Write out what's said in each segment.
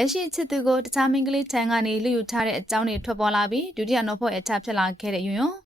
လက်ရှိချစ်သူကိုတခြားမိန်းကလေးထံကနေလူယူထားတဲ့အကြောင်းတွေထွက်ပေါ်လာပြီးဒုတိယနော်ဖို့အထဖြစ်လာခဲ့တဲ့ယွန်းယွန်း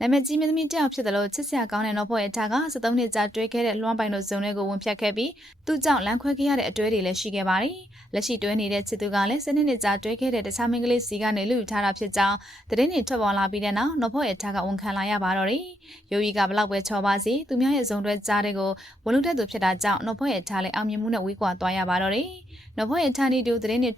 နာမည်ကြီးမင်းသမီးတယောက်ဖြစ်တယ်လို့ချစ်စရာကောင်းတဲ့နော်ဖို့အထက73နှစ်ကြာတွဲခဲ့တဲ့လွှမ်းပိုင်တို့ဇုံတွေကိုဝင်ဖြတ်ခဲ့ပြီးသူ့ကြောင့်လမ်းခွဲခဲ့ရတဲ့အတွေ့အတွေလည်းရှိခဲ့ပါတယ်။လက်ရှိတွဲနေတဲ့ချစ်သူကလည်းစနစ်နှစ်ကြာတွဲခဲ့တဲ့တခြားမိန်းကလေးစီကနေလူယူထားတာဖြစ်ကြောင်းသတင်းတွေထွက်ပေါ်လာပြီးတဲ့နောက်နော်ဖို့အထကဝန်ခံလာရပါတော့တယ်။ယောဂီကဘလောက်ပဲချော်ပါစေသူများရဲ့ဇုံတွဲကြားတဲ့ကိုဝန်လူတဲ့သူဖြစ်တာကြောင့်နော်ဖို့အထလည်းအောင်မြင်မှုနဲ့ဝေးကွာသွားရပါတော့တယ်။နော်ဖို့အထနီတူသတင်းတွေ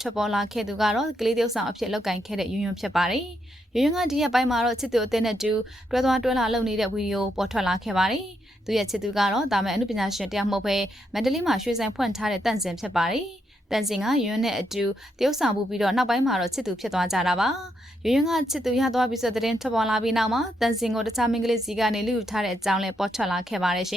ထွက်ပေါ်လာခဲ့သူကတော့ကလေးတယောက်ဆောင်အဖြစ်လောက်ကင်ခဲ့တဲ့ယွန်းယွန်းဖြစ်ပါတယ်။ယွန်းယွန်းကဒီရက်ပိုင်းမှာတော့ချစ်သူအသင်းနဲ့တူတွဲသွားတွဲလာလုပ်နေတဲ့ဗီဒီယိုပေါ်ထွက်လာခဲ့ပါတယ်။သူရဲ့ချစ်သူကတော့တာမန်အမှုပညာရှင်တယောက်မဟုတ်ဘဲမန္တလေးမှာရွှေဆိုင်ဖွင့်ထားတဲ့တန့်စင်ဖြစ်ပါတယ်။ တန်စင်ကရွန်းနဲ့အတူတရုတ်ဆောင်မှုပြီးတော့နောက်ပိုင်းမှာတော့ချစ်သူဖြစ်သွားကြတာပါ။ရွန်းကချစ်သူရသွားပြီးဆိုတဲ့သတင်းထွက်ပေါ်လာပြီးနောက်မှာတန်စင်ကိုတခြားမင်္ဂလိစီကနေလူယူထားတဲ့အကြောင်းလည်းပေါ်ထွက်လာခဲ့ပါတယ်ရှ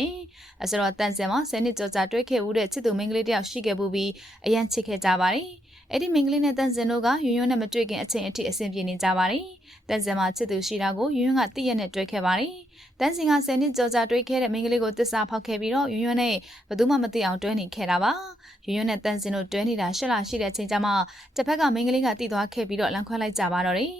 င်။အဲဆိုတော့တန်စင်မှာဆယ်နှစ်ကျော်ကြာတွေ့ခဲ့ဦးတဲ့ချစ်သူမင်္ဂလိတယောက်ရှိခဲ့ပြီးအရန်ချစ်ခဲ့ကြပါတယ်။အဲ့ဒီမင်္ဂလိနဲ့တန်စင်တို့ကရွရွနဲ့မတွေ့ခင်အချိန်အထိအဆင်ပြေနေကြပါတယ်။တန်စင်မှာချစ်သူရှိတာကိုရွရွကသိရနဲ့တွေ့ခဲ့ပါတယ်။ တန်စင်က10နှစ်ကြော်ကြာတွေ့ခဲ့တဲ့မင်္ဂလိကိုတစ္ဆာဖောက်ခဲ့ပြီးတော့ရွရွနဲ့ဘယ်သူမှမသိအောင်တွဲနေခဲ့တာပါ။ရွရွနဲ့တန်စင်တို့တွဲနေတာရှစ်လရှိတဲ့အချိန်ကျမှတစ်ဖက်ကမင်္ဂလိကတည်သွားခဲ့ပြီးတော့လန်ခွဲလိုက်ကြပါတော့တယ်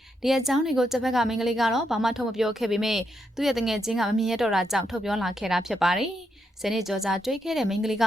။ဒီအကြောင်းတွေကိုတစ်ဖက်ကမင်္ဂလိကတော့ဘာမှထုတ်မပြောခဲ့ပေမဲ့သူ့ရဲ့တငယ်ချင်းကမမြင်ရတော့တာကြောင့်ထုတ်ပြောလာခဲ့တာဖြစ်ပါတယ်။ဆယ်နှစ်ကျော်ကြာတွေ့ခဲ့တဲ့မင်္ဂလိက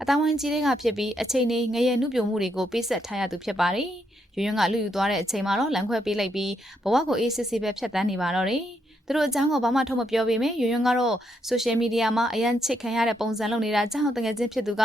အတဝိုင်းကြီးတွေကဖြစ်ပြီးအချိန်လေးငရဲနှုတ်ပြမှုတွေကိုပေးဆက်ထားရသူဖြစ်ပါတယ်။ရွရွကလူယူသွားတဲ့အချိန်မှာတော့လန်ခွဲပေးလိုက်ပြီးဘဝကိုအေးစစ်စစ်ပဲဖြတ်တန်းနေပါတော့တယ်။ သူတို့အကြောင်းကိုဘာမှထုတ်မပြောပေမဲ့ရွရွကတော့ဆိုရှယ်မီဒီယာမှာအရန်ချစ်ခံရတဲ့ပုံစံလုပ်နေတာကြောင့်တငယ်ချင်းဖြစ်သူက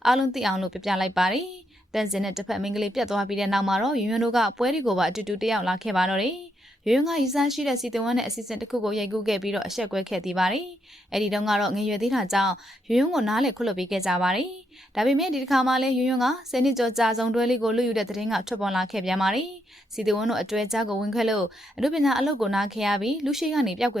အားလုံးသိအောင်လို့ပြပြလိုက်ပါတယ်။တန်စင်နဲ့တစ်ဖက်မင်္ဂလိပြတ်သွားပြီးတဲ့နောက်မှာတော့ရွရွတို့ကပွဲတွေကိုပါအတူတူတယောက်လာခဲ့ပါတော့တယ်။ ရွရွကရီစားရှိတဲ့စီတဝန်းနဲ့အစီအစဉ်တစ်ခုကိုရိုက်ကူးခဲ့ပြီးတော့အဆက်ကွဲခဲ့သေးပါတယ်။အဲဒီတုန်းကတော့ငရွယ်သေးတာကြောင့်ရွရွကိုနားလေခွတ်လွတ်ပေးခဲ့ကြပါတယ်။ဒါပေမဲ့ဒီတစ်ခါမှလည်းရွရွကဆယ်နှစ်ကျော်ကြာဆုံးတွဲလေးကိုလွတ်ယူတဲ့သတင်းကထွက်ပေါ်လာခဲ့ပြန်ပါတယ်။စီတဝန်းတို့အတွဲကြားကိုဝင်ခွဲလို့အမှုပညာအလုပ်ကိုနားခဲ့ရပြီးလူရှိကနေပြောက်ကွ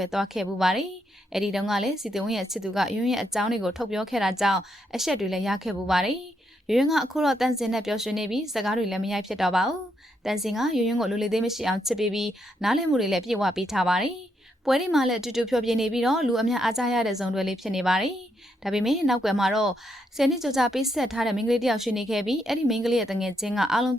ယ်သွားခဲ့ပူပါတယ်။အဲဒီတုန်းကလည်းစီတဝန်းရဲ့ချစ်သူကရွရွရဲ့အကြောင်းတွေကိုထုတ်ပြောခဲ့တာကြောင့်အဆက်တွေလည်းရခဲ့ပူပါတယ်။ရွရွကအခုတော့တန်စင်နဲ့ပြောရွှင်နေပြီးစကားတွေလည်းမရိုက်ဖြစ်တော့ပါဘူး။တန်စင်ကရွရွကိုလူလေးသေးမရှိအောင်ချစ်ပေးပြီးနားလည်မှုတွေလည်းပြည့်ဝပေးထားပါတယ်။ပွဲဒီမှာလည်းအတူတူဖြောပြနေပြီးတော့လူအများအားကြရတဲ့ဇုံတွေလေးဖြစ်နေပါတယ်။ဒါပေမဲ့နောက်ကွယ်မှာတော့ဆယ်နှစ်ကျော်ကြာပေးဆက်ထားတဲ့မိန်းကလေးတယောက်ရှိနေခဲ့ပြီးအဲ့ဒီမိန်းကလေးရဲ့တငယ်ချင်းကအားလုံး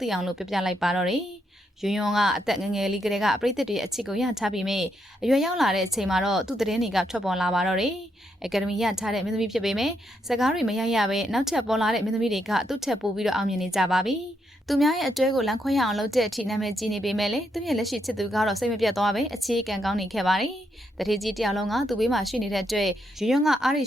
သိအောင်လို့ပြပြလိုက်ပါတော့တယ်။ ယွန်းယွန်းကအသက်ငငယ်လေးကလေးကအပရိသတ်တွေအချစ်ကိုရထားပြီးမြဲအရွယ်ရောက်လာတဲ့အချိန်မှာတော့သူ့သတင်းတွေကထွက်ပေါ်လာပါတော့တယ်။အကယ်ဒမီရထားတဲ့မင်းသမီးဖြစ်ပေမဲ့စကားတွေမရရပဲနောက်ထပ်ပေါ်လာတဲ့မင်းသမီးတွေကသူ့ထက်ပိုပြီးတော့အောင်မြင်နေကြပါပြီ။သူများရဲ့အတွဲကိုလမ်းခွဲရအောင်လုပ်တဲ့အထိနာမည်ကြီးနေပေမဲ့လည်းသူ့ရဲ့လက်ရှိချစ်သူကတော့စိတ်မပြတ်သွားပဲအခြေခံကောင်းနေခဲ့ပါတယ်။တတိကြီးတယောက်လုံးကသူ့ဘေးမှာရှိနေတဲ့အတွက်ယွန်းယွန်းကအားရ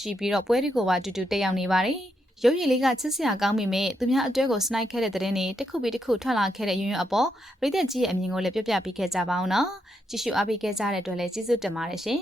ရှိပြီးတော့ပွဲတွေကိုပါတူတူတက်ရောက်နေပါတယ်။ ရုပ်ရည်လေးကချစ်စရာကောင်းပေမဲ့သူများအတွဲကိုစနိုက်ခဲ့တဲ့တဲ့င်းတွေတစ်ခုပြီးတစ်ခုထွက်လာခဲ့တဲ့ယွန်းယွန်းအပေါ်ပြည်သက်ကြီးရဲ့အမြင်ကိုလည်းပြပြပေးခဲ့ကြပါအောင်နော်ကြည့်ရှုအားပေးခဲ့ကြတဲ့အတွက်လည်းကျေးဇူးတင်ပါတယ်ရှင်